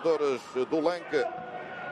do Lenque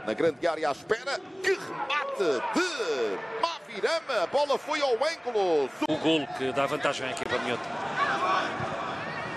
na grande área à espera. Que remate de Mavirama. A bola foi ao ângulo. O gol que dá vantagem à equipa minhota.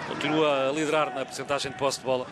Continua a liderar na porcentagem de posse de bola.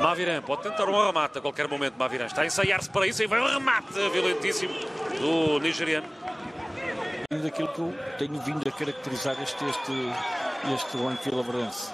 Maviran pode tentar um remate a qualquer momento. Maviran está a ensaiar-se para isso e vai um remate violentíssimo do nigeriano. Daquilo que eu tenho vindo a caracterizar este, este, este Lanque Vila Verdense.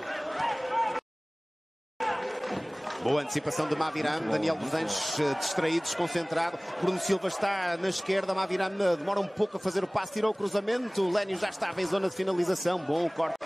Boa antecipação de Maviram, Daniel dos Anjos eh, distraído, desconcentrado. Bruno Silva está na esquerda, Maviram eh, demora um pouco a fazer o passe, tirou o cruzamento. Lénio já estava em zona de finalização. Bom corte.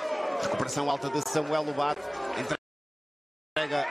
Recuperação alta de Samuel Lobato. Entrega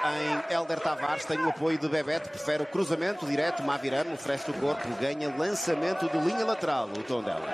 em Helder Tavares, tem o apoio de Bebete, prefere o cruzamento direto. Maviram oferece o corpo, ganha lançamento de linha lateral. O tom dela.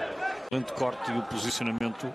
Excelente corte e o posicionamento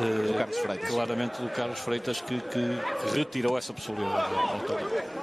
do Carlos Freitas. Claramente do Carlos Freitas que, que retirou essa possibilidade.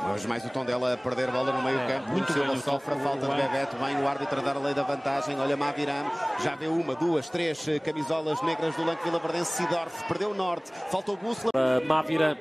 Mas mais o tom dela a perder bola no meio É, campo. muito Silva bem, sofre a o- falta de Bebeto. Vem o árbitro a dar a lei da vantagem. Olha Maviram. Já vê uma, duas, três eh, camisolas negras do Lanque Vila Verdense. Sidorf perdeu o norte. Faltou Bússola. Uh, Maviran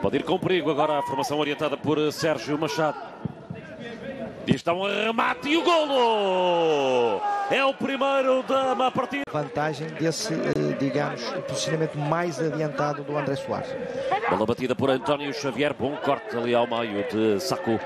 pode ir com perigo agora a formação orientada por Sérgio Machado. Está um remate e o golo! É o primeiro da partida. vantagem desse, eh, digamos, posicionamento mais adiantado do André Soares. Bola batida por António Xavier. Bom corte ali ao meio de Saco.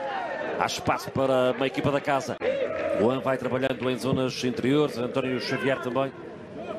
Há espaço para uma equipa da casa. Juan vai trabalhando em zonas interiores. António Xavier também.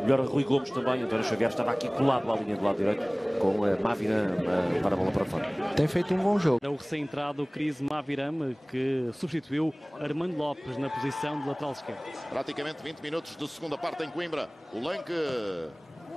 Melhor Rui Gomes também. António Xavier estava aqui colado à linha do lado direito com a Mavina uh, para a bola para fora. Tem feito um bom jogo. É o recém-entrado Cris Maviram, que substituiu Armando Lopes na posição de lateral esquerdo. Praticamente 20 minutos de segunda parte em Coimbra. O Lenque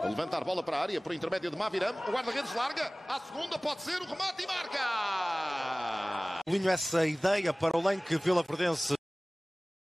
a levantar bola para a área por intermédio de Maviram. O guarda-redes larga. À segunda pode ser o remate e marca. Linho essa ideia para o Lenque Vila Verdense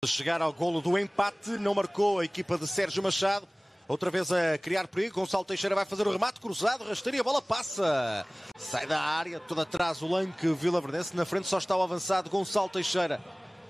chegar ao golo do empate. Não marcou a equipa de Sérgio Machado. Outra vez a criar perigo. Gonçalo Teixeira vai fazer o remate cruzado. Rasteira, a bola passa. Sai da área, todo atrás o Lenque Vila Verdense. Na frente só está o avançado Gonçalo Teixeira.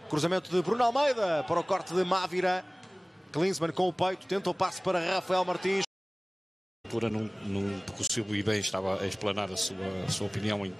Cruzamento de Bruno Almeida para o corte de Mávira. Klinsmann com o peito. Tenta o passe para Rafael Martins. altura não, não conseguiu e bem estava a explanar a sua, a sua opinião em,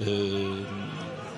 eh,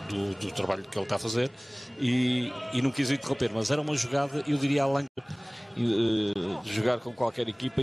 do, do trabalho que ele está a fazer e, e não quis interromper, mas era uma jogada, eu diria, de, eh, de jogar com qualquer equipa,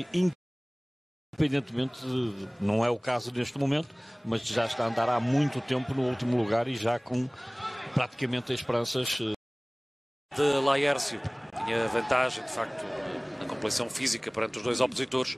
independentemente, de, não é o caso neste momento, mas já está a andar há muito tempo no último lugar e já com praticamente esperanças eh, de Laércio. Tinha vantagem, de facto, na complexão física perante os dois opositores.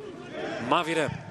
Mavira.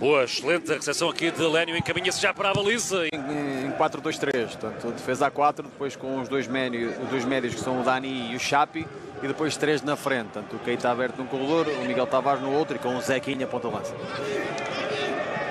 Boa, excelente a recepção aqui de Lénio. Encaminha-se já para a baliza. em 4-2-3, portanto, defesa a 4, depois com os dois, médios, os dois médios que são o Dani e o Chapi, e depois três na frente, portanto, o Keita aberto num corredor, o Miguel Tavares no outro e com o Zequinha ponta lança.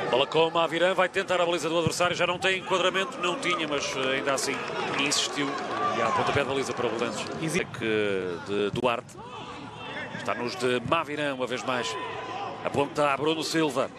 Bola com o Maviran, vai tentar a baliza do adversário. Já não tem enquadramento, não tinha, mas eh, ainda assim insistiu. E há pontapé de baliza para o Belenenses. Que de Duarte. Está nos de Maviran, uma vez mais. Aponta a Bruno Silva.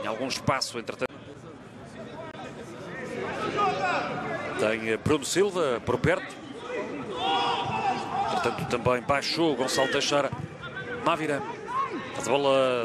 Tinha algum espaço, entretanto. Tem eh, Bruno Silva por perto. Portanto, também baixou Gonçalo Teixeira. Maviran. Faz a bola.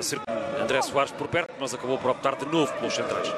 André Soares por perto, mas acabou por optar de novo pelos centrais.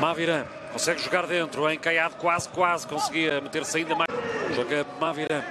Maviran consegue jogar dentro, encaiado quase, quase, conseguia meter-se ainda mais. Joga Maviran.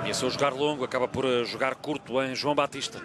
Começou a jogar longo, acaba por eh, jogar curto em João Batista.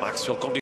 Maxwell com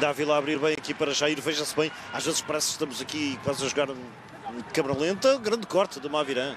Dá a abrir bem aqui para Jair, veja-se bem, às vezes parece que estamos aqui quase a jogar um, um câmara lenta, grande corte de Mavirã,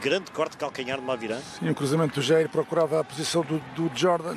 grande corte de calcanhar de Mavirã. Sim, o cruzamento do Jair procurava a posição do, do Jordan.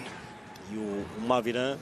e o, o Mavirã,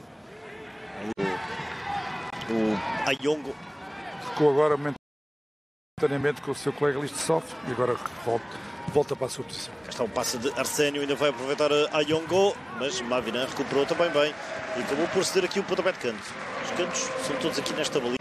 o, o Ayongo, Ficou agora momentaneamente com o seu colega Listo Sof e agora volta, volta para a sua posição. está o passe de Arsénio, ainda vai aproveitar a Ayongo, mas Mavirã recuperou também bem e acabou por ceder aqui o pontapé de canto. Os cantos são todos aqui nesta baliza.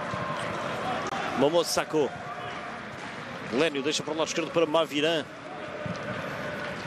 Momoto sacou. Lénio deixa para o lado esquerdo para Mavirã.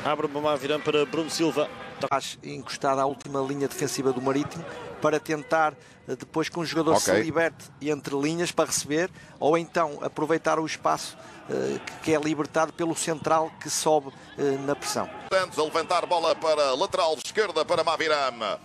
Abre para Mavirã para Bruno Silva. Estás encostado à última linha defensiva do Marítimo para tentar, eh, depois que um jogador Ok. se liberte entre linhas para receber, ou então aproveitar o espaço eh, que é libertado pelo central que sobe eh, na pressão. Santos a levantar bola para a lateral esquerda para Maviram.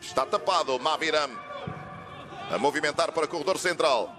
Está tapado Maviram. A movimentar para o corredor central.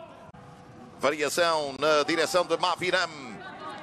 Variação na direção de Maviram.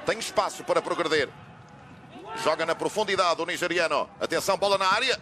Tem espaço para progredir. Joga na profundidade o nigeriano. Atenção, bola na área.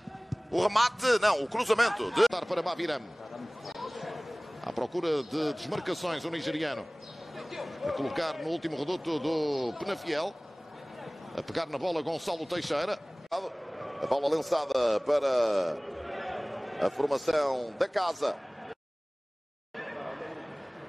O remate, não, o cruzamento. De... Para Maviram. À procura de desmarcações o nigeriano. A colocar no último reduto do Penafiel. A pegar na bola Gonçalo Teixeira. A bola lançada para a formação da casa.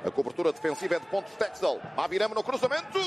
A cobertura defensiva é de pontos Texel. Mavirama no cruzamento.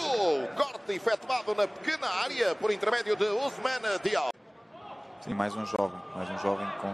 Corte efetuado na pequena área por intermédio de Usman Dial. Sim, mais um jovem. Mais um jovem com,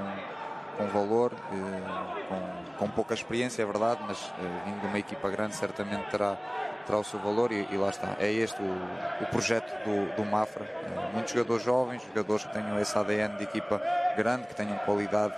com valor, eh, com, com pouca experiência, é verdade, mas eh, vindo de uma equipa grande certamente terá, terá o seu valor e, e lá está. É este o, o projeto do, do Mafra. Eh, muitos jogadores jovens, jogadores que tenham esse ADN de equipa grande, que tenham qualidade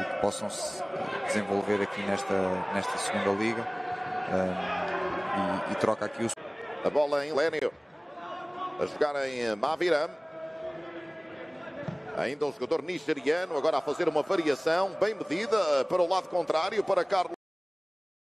e que possam se desenvolver aqui nesta, nesta segunda liga. E, e, troca aqui o. A bola em Lénio. A jogar em Maviram. Ainda o jogador nigeriano, agora a fazer uma variação bem medida para o lado contrário, para Carlos.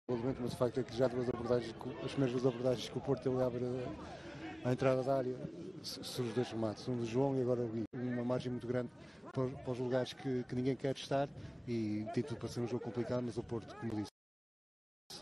Mas o facto é que já duas abordagens, as primeiras duas abordagens que o Porto ele abre à entrada da área, surge dois remates, um do João e agora o Gui. Uma margem muito grande para, para os lugares que, que, ninguém quer estar e tem tudo para ser um jogo complicado, mas o Porto, como disse,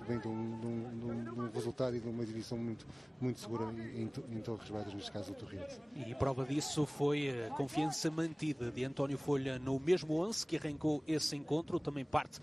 vem de um, de, um, de um, resultado e de uma divisão muito, muito segura em, em Torres Vedras, neste caso o Torrente. E prova disso foi a confiança mantida de António Folha no mesmo 11 que arrancou esse encontro, também parte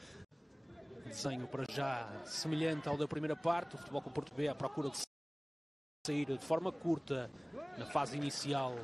desenho para já semelhante ao da primeira parte, o Futebol com o Porto B à procura de sair de forma curta na fase inicial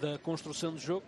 da construção do jogo.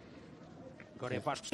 Agora é Vasco.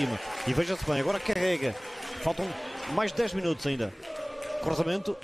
E veja-se bem, agora carrega. Faltam mais de 10 minutos ainda. Cruzamento.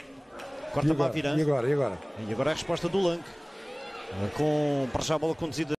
Corta para a E agora? E agora? E agora a resposta do Lank. Com para já a bola conduzida.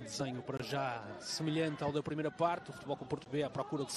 Desenho para já semelhante ao da primeira parte. O futebol com o Porto B à procura de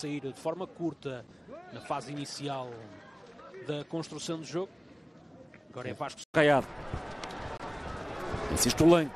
sair de forma curta na fase inicial da construção do jogo. Agora é Vasco. Caiado. Insiste o Lank.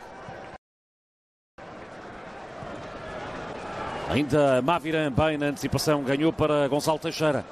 Ainda Maviran bem na antecipação, ganhou para Gonçalo Teixeira.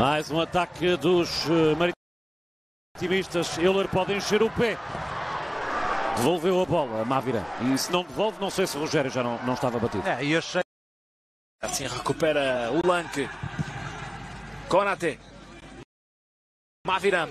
Mais um ataque dos maritimistas. Euler pode encher o pé. Devolveu a bola a Maviran. E se não devolve, não sei se o Rogério já não, não estava batido. É, e achei. Assim recupera o Lanque. Konate. Maviram.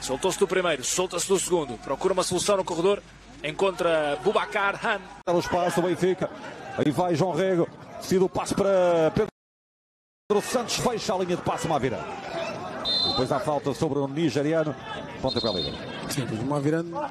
Soltou-se do primeiro, solta-se do segundo. Procura uma solução no corredor encontra Bubacar Han. O espaço do Benfica. Aí vai João Rego. Decide o passo para Pedro Santos. Fecha a linha de passe Mavira. Depois há falta sobre o nigeriano. Ponta pela livre. Sim, Mavirano